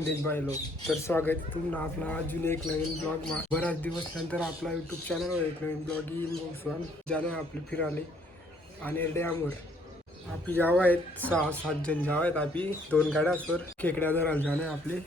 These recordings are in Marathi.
खानदेश बायलो तर स्वागत तुम्हाला आपला अजून एक नवीन ब्लॉग बराच बऱ्याच दिवस नंतर आपला यूट्यूब चॅनलवर एक नवीन ब्लॉग येईल मग स्वान आपले फिराले आणि डॅमवर. आपली जाव आहेत सहा सात जण जाव आहेत आपली. दोन गाड्यासवर खेकड्या धरायला आहे आपले.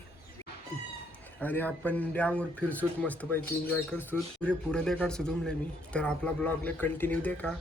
आणि आपण डॅमवर फिरसूत मस्तपैकी एन्जॉय करसूत. पुरे पुरं दे काढसू तुमले मी. तर आपला ब्लॉगला कंटिन्यू दे का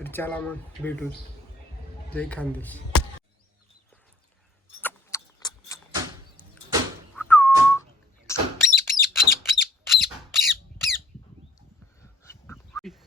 तर चला मग भेटू जय खानदेश.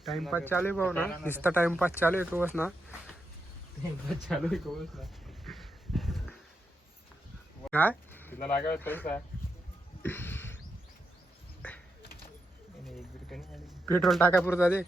टाइमपास चालू आहे भाऊ ना. नुसता टाइमपास चालू आहे तो बस ना. चालू आहे कोणच ना. काय? तिला लागायला पैसा. पेट्रोल टाका पुरता दे.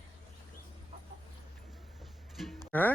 हा?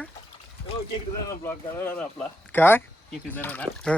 हो, काय? हा.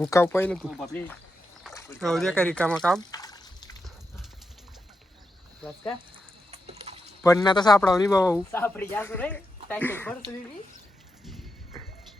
उकाव पहिलं तू. हो बापरे जाऊ दे का रिकामा काम. बस का? पण आता सापडाव नाही भाऊ. जास्त रे टँकर पड तुम्ही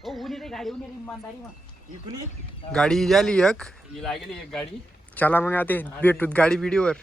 ओ उनी रे गाडी उनी रे इमानदारी मग ही कुणी गाडी झाली एक. ही लागेली एक गाडी. चला मग आता भेटूत गाडी बिडीवर.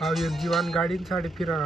हा एक जीवान गाडीन साडी फिरा.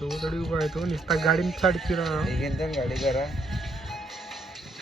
तो तरी उभा आहे तो नुसता गाडीन साडी फिरा. गाडी करा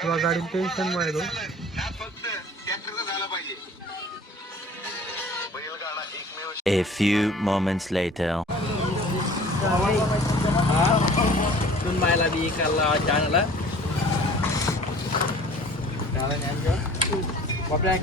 किंवा गाडीन टेन्शन आहे तो A few moments later. दोन मायला बी एकाला चानला बापरे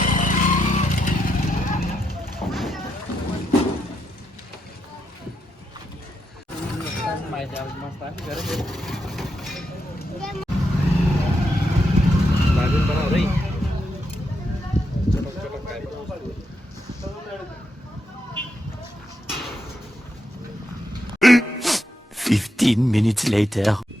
15 minutes later.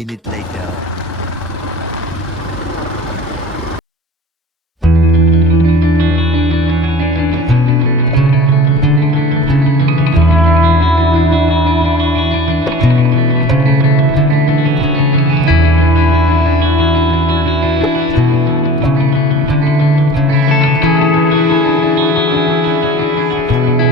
Minute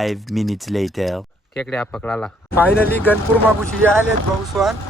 Five minutes later. खेकड्या पकडाला फायनली गणपूर मागुशी आलेत भाऊ स्वान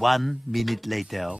One minute later.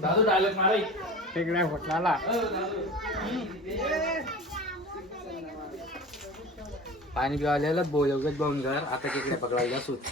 दादू डायलॉग मारे खेकड्या फटलाला पाणी पिवायला बोलवगत बाहून घर आता खेकड्या पकडायला सूत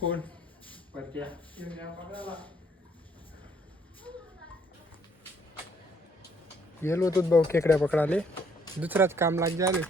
कोण? गेलो होतो भाऊ खेकड्या पकडाले दुसराच काम लाग झाले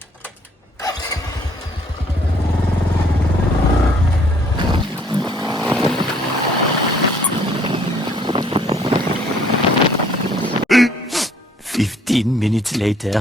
Fifteen minutes later.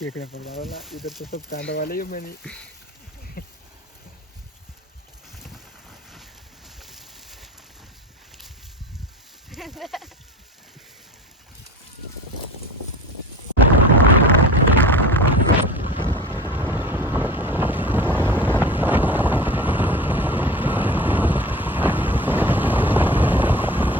खेकड्या पकडाला इधर तो सब कांदा वाले ही मैंने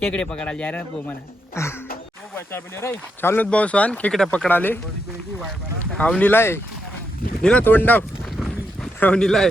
खेकडे पकडायला यार भाऊ म्हणा चालू भाऊ स्वान खेकड्या पकडाले. हाव निलाय निला तोंड डाव हाव निलाय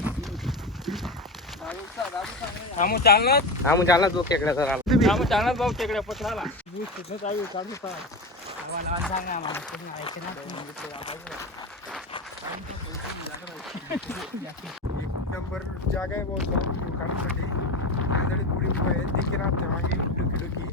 आमू चालणार आमू खेकड्या सर आमू चालणार भाऊ खेकड्या पकडाला एक नंबर जागा आहे स्वान काढूसाठी आजडी पुढे उभा आहे. देखील आपल्या मागे डुकी डुकी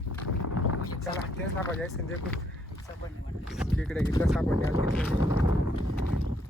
चला ते सापाच्या संजय खूप खेकड्या घेतल्या सापडल्या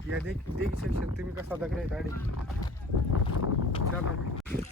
या देख देख शकता तुम्ही कसा दगड आहे गाडी? चला.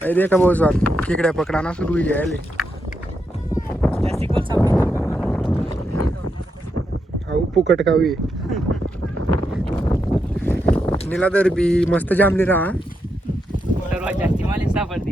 अरे देखा भाऊ स्वान खेकड्या पकडाना सुरू होईल यायले. जास्ती कोण सापडतो हा फुकट कावी निला दरबी मस्त जामली राहा Valen Stafford.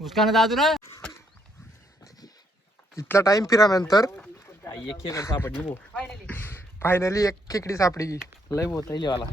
मुस्कान दादू ना इथला टाइम फिरानंतर एक खेकड सापडली भो फायनली एक खेकडी सापडी लय भो तैलीवाला.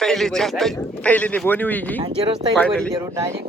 पहिली पहिली बोनी हुई की आणि जे रोज तैली जे रोज डायरेक्ट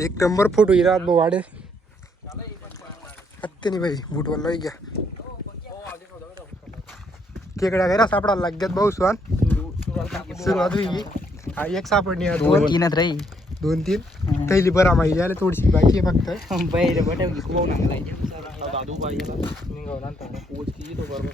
एक नंबर फोटो ही रात भाऊ वाडे. हत्ते नाही भाई बुटवाला घ्या खेकड्या घरा सापडायला लागल्यात भाऊ स्वान सुरुवात हुई की हा एक सापडणी आहे, दोन. तीनच राही दोन तीन. पहिली बरा माहिती आले थोडीशी बाकी आहे फक्त. बैल बटव की खूप नांगला दादू बाई निघावला तारा पोच की तो बरोबर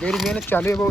गैर मेहनत चालू आहे भाऊ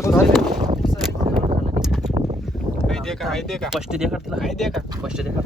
दे का हाय दे का? फर्स्ट देखा तुला. हाय दे का? फर्स्ट देखा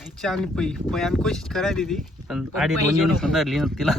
आईच्या आणि पै पयान कोशिश करायची ती पण आडी दोन जणी सुधारली ना तिला.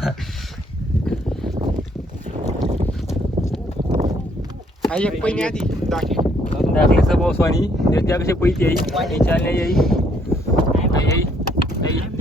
आई एक पहिली आधी दाखी दाखलीचा पाऊस आणि त्या कशा पैकी येई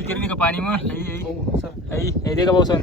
येई का पाणी मग? आई आई. आई आई दे का पावसान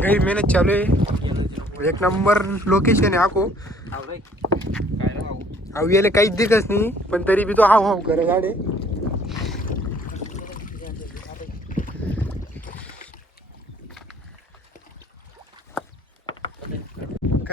काही मेहनत चालू आहे. एक नंबर लोकेशन आहे आको याला काहीच दिकच नाही पण तरी बी तो हाव हाव कर गाडे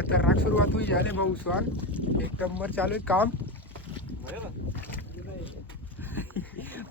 खतरनाक सुरुवात हुई झाले भाऊ स्वान. एक नंबर चालू आहे काम.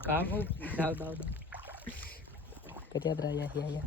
काम हो. धाव धाव धाव कधी राहा या या.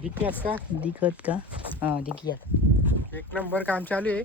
दिकण्यास का? दिखत का? हां दिखियात. एक नंबर काम चालू आहे.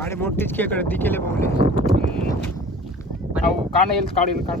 अरे मोठीच खेकडे दिकेले भाऊले. काढ येईल काढ येईल काढ.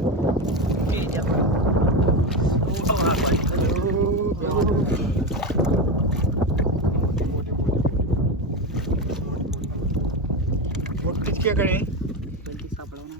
मोठीच खेकडे कोणती सापडवणार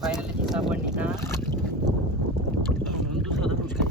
फायनली ती सापडली ना म्हणून दुसरा तर पुष्कळ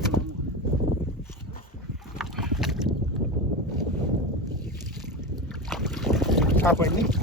सापडली. ती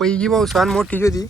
पैगी भाऊ स्वान मोठी होती.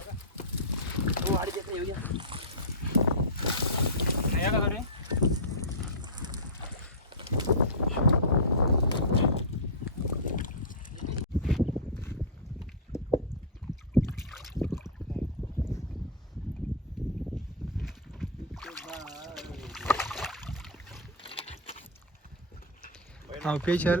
ऑफिशियल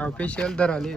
ऑफिशियल हा दर आले.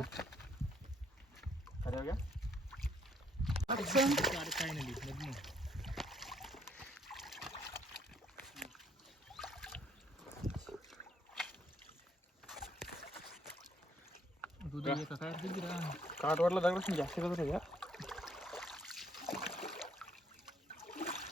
काठवरला दगड जास्त करत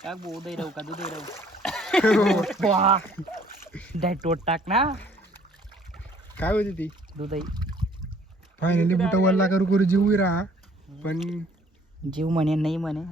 काय बो दे राहू का? दूध दे राहू. डाय टोट टाक ना. काय होती ती? दूधही फायनली बुटा वल्ला करू करू जीव राहा. पण जीव म्हणे नाही म्हणे.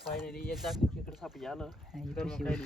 फायनली एकदा तिकडे सापी आलं तर मग काय.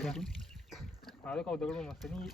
माझं खाऊ दगड मस्त? नाही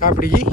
सापडीची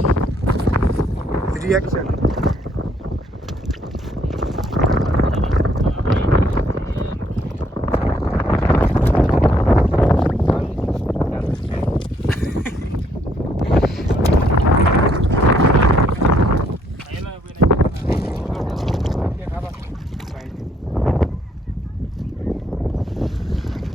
रिॲक्शन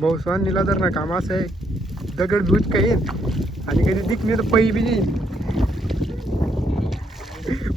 भाऊ निला तर ना काम असं आहे दगड दूध काही आणि कधी नाही तर पै बी नाही.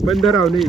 बंद राहू नाही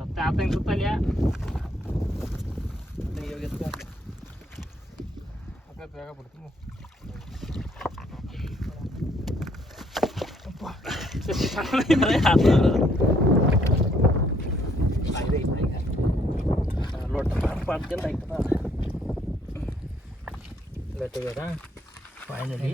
आता सुताल्या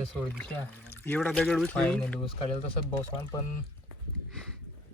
एवढा दगड उचल फायनली ऊस काढेल तसंच बसवान पण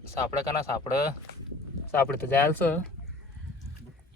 सापडं का ना सापडं? सापडं तर जायचं.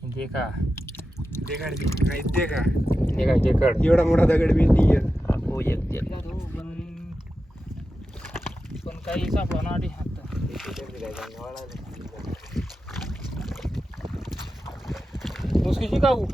दे का. दगड दे नाही दे का दे का जेकड एवढा मोठा दगड बी नाही आहे. हो एक दे पण पण काही सापडा ना आधी आता मुसकीची काऊ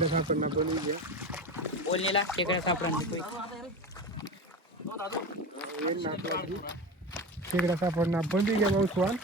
तिकडे सापडणार बोलू घ्या बोललेला खेकडा सापडा ये नाक लाग गई खेकड़ा सापडना बंद ही गया बहुत स्वान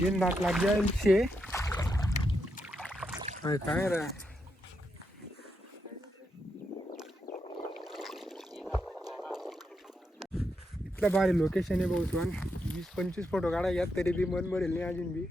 ये नाक लग इनसे काय रे? इथलं भारी लोकेशन आहे बहुत स्वान. वीस पंचवीस फोटो काढा यात तरी बी मन मरेल नाही अजून बी.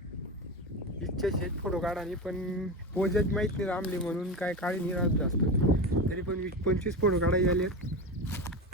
इच्छा शेत फोटो काढा आणि पण पोजच माहीत नाही रामली म्हणून काय काळी नाही राहत जास्त. तरी पण वीस पंचवीस फोटो काढायला आले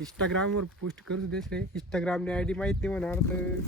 इंस्टाग्रामवर पोस्ट करू देस रे इंस्टाग्रामने आय डी माहीत नाही म्हणणार तर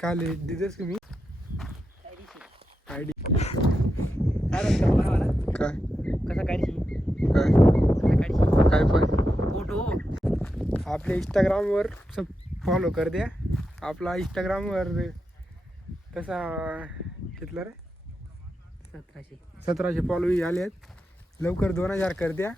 काल दिदस तुम्ही आय डी काय कसा काढशी काय? काय पण. फोटो. आपल्या इंस्टाग्रामवर सब फॉलो कर द्या. आपला इंस्टाग्रामवर तसा कितला रे? सतराशे. सतराशे फॉलो आले आहेत. लवकर दोन हजार कर द्या.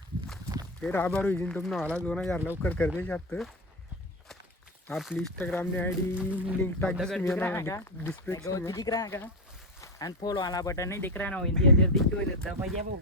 हे आभार होईल तुम्हाला मला दोन हजार लवकर कर दे शकत आपली इंस्टाग्रामने आय डी लिंक दगड दिख रहा है का? डिस्क्रिप्शन गवत दिख रहा है का? आणि फॉलो वाला बटन नहीं दिख रहा ना हिंदी अदर दिख तो देता भाऊ.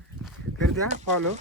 कर द्या फॉलो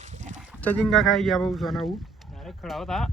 चजिंगा खाई गया भाऊ सोना भाऊ अरे खड़ा होता.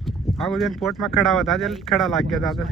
अगोदर पोट मा खडा होता त्याला खडा लाग गया दादा.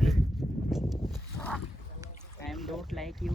डोंट लाइक यू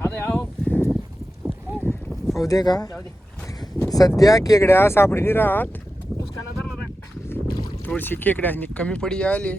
आता आओ हो दे का? सध्या केकड्या सापडी नाही राहत. उसका नजर ना थोडीशी केकड्या कमी पडी आली.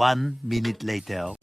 One minute later.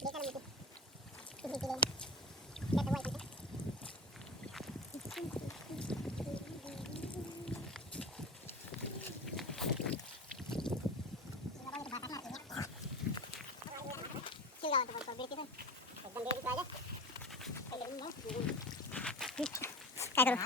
काय करू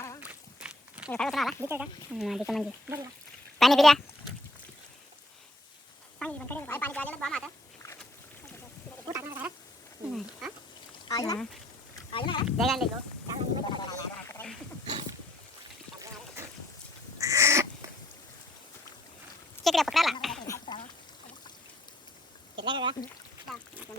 काय होतं आला दिसतंय का दिसतं म्हणजे पाणी पिल्या पाणी पण कडे पाणी प्यायला बाम आता कुठं टाकणार आहे ना? हा? आली ना? आली ना? द्यायला आणले तो. खेकड्या पकडाला खेकड्या का?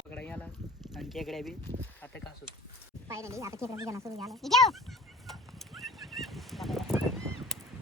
पकडा गेला आणि खेकड्या बी आता का सुट फायनली आता खेकडे निघायला सुरू झाले जाऊ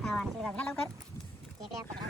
आवाज सुरू झाला लवकर खेकड्या पकडा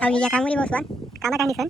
अहो या कांगुरी बसवान कामा कांडी सन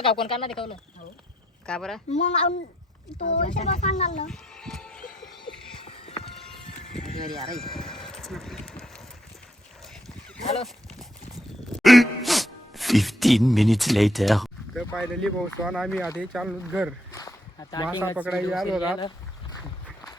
कवलं का कोण करणार ते कवलं? का बरं? मग तो सगळं सांगाल घरी अरे हॅलो. 15 minutes later. तर फायनली भाऊ स्वान आम्ही आधी चाललो घर. आता मासा पकडायला आलो.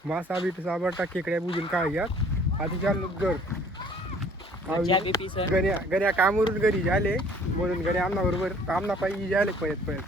मासा बी साबरटा केकड्या बुजून काढ्यात आधी चाललो घर. चहा बी गण्या गण्या कामावरून घरी झाले म्हणून घरी आमना बरोबर आमना पाहिजे झाले पळत पळत.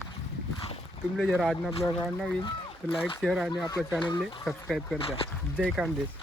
तुमले जर आजना ब्लॉग होईल तर लाईक शेअर आणि आपल्या चॅनलले सबस्क्राईब कर द्या जय कांदेश